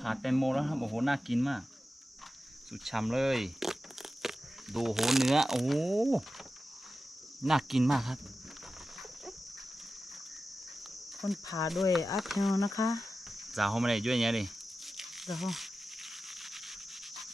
ผ่าแตงโมแล้วครับโอ้โหน่ากินมาก สุดช้ำเลย ดูโหเนื้อโอ้หน่ากินมากครับ คนผ่าด้วยอัพเนานะคะจ่าเขาไม่ได้ด้วยเนี้ยดิจ่าเขา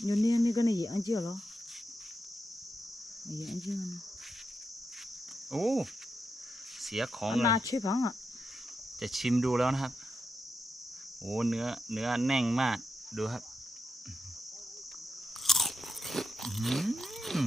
อยู่นี่นี่ก็ในยี่อันเจียวหรอยี่อันเจียวนะโอ้เสียของเลยน่าชื่อพังอะจะชิมดูแล้วนะครับ โอ้เนื้อเนื้อแน่งมาก ดูครับอื้อหือ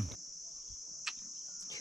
秋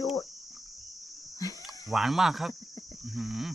หวานมากครับอื้อหือ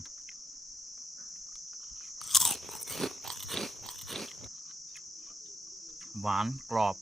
หวานกรอบ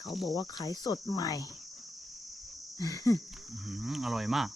เขาบอกว่าขายสดใหม่อื้อหืออร่อยมาก